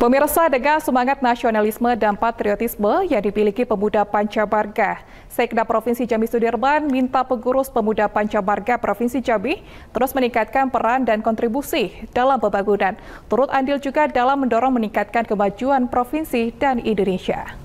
Pemirsa dengan semangat nasionalisme dan patriotisme yang dimiliki pemuda Pancabarga, Sekda Provinsi Jambi Sudirman minta pengurus pemuda Pancabarga Provinsi Jambi terus meningkatkan peran dan kontribusi dalam pembangunan. Turut andil juga dalam mendorong meningkatkan kemajuan provinsi dan Indonesia.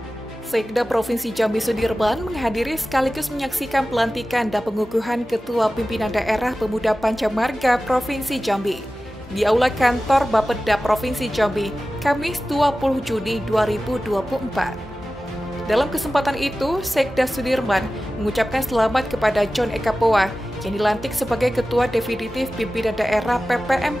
Sekda Provinsi Jambi Sudirman menghadiri sekaligus menyaksikan pelantikan dan pengukuhan Ketua Pimpinan Daerah Pemuda Pancamarga Provinsi Jambi di Aula Kantor Bapeda Provinsi Jambi, Kamis 20 Juni 2024. Dalam kesempatan itu, Sekda Sudirman mengucapkan selamat kepada John Eka Poa yang dilantik sebagai Ketua Definitif Pimpinan Daerah PPM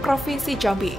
Provinsi Jambi.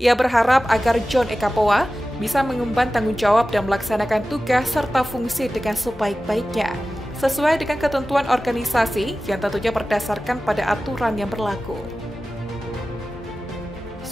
Ia berharap agar John Eka Poa bisa mengemban tanggung jawab dan melaksanakan tugas serta fungsi dengan sebaik-baiknya, sesuai dengan ketentuan organisasi yang tentunya berdasarkan pada aturan yang berlaku.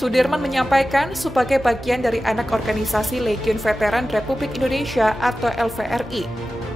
Sudirman menyampaikan sebagai bagian dari anak organisasi Legion Veteran Republik Indonesia atau LVRI,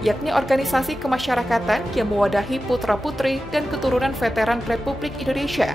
yakni organisasi kemasyarakatan yang mewadahi putra-putri dan keturunan veteran Republik Indonesia.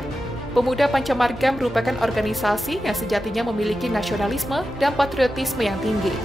Pemuda Pancamarga merupakan organisasi yang sejatinya memiliki nasionalisme dan patriotisme yang tinggi.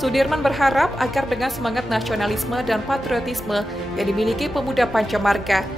Sudirman berharap agar dengan semangat nasionalisme dan patriotisme yang dimiliki pemuda Pancamarga,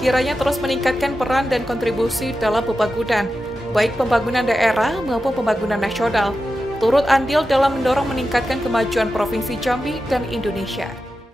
kiranya terus meningkatkan peran dan kontribusi dalam pembangunan, baik pembangunan daerah maupun pembangunan nasional, turut andil dalam mendorong meningkatkan kemajuan Provinsi Jambi dan Indonesia.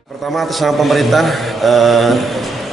Pertama atas nama pemerintah eh,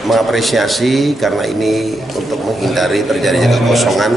mengapresiasi karena ini untuk menghindari terjadinya kekosongan.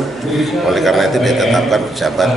Oleh karena itu ditetapkan pejabat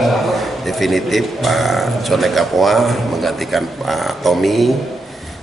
definitif Pak Jone Kapoa menggantikan Pak Tommy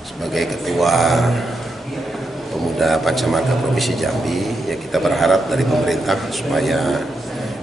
sebagai ketua Pemuda Pancamarga Provinsi Jambi ya kita berharap dari pemerintah supaya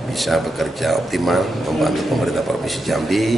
bisa bekerja optimal membantu pemerintah Provinsi Jambi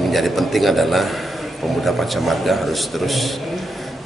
menjadi penting adalah pemuda Pancamarga harus terus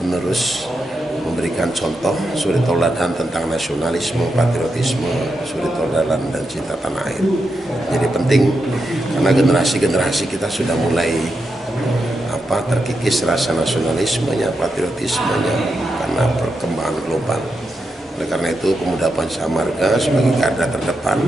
menerus memberikan contoh suri toladan tentang nasionalisme, patriotisme, suri toladan dan cinta tanah air. Jadi penting karena generasi-generasi kita sudah mulai apa terkikis rasa nasionalismenya, patriotismenya karena perkembangan global. Oleh karena itu pemuda Pancamarga sebagai garda terdepan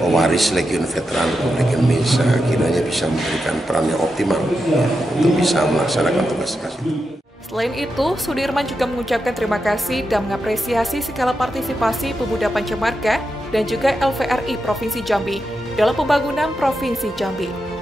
pewaris Legion Veteran Republik Indonesia kiranya bisa memberikan peran yang optimal untuk bisa melaksanakan tugas-tugas itu. Selain itu, Sudirman juga mengucapkan terima kasih dan mengapresiasi segala partisipasi pemuda Pancamarga dan juga LVRI Provinsi Jambi dalam pembangunan Provinsi Jambi.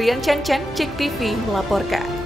Rian Chen Chen, Cik TV melaporkan.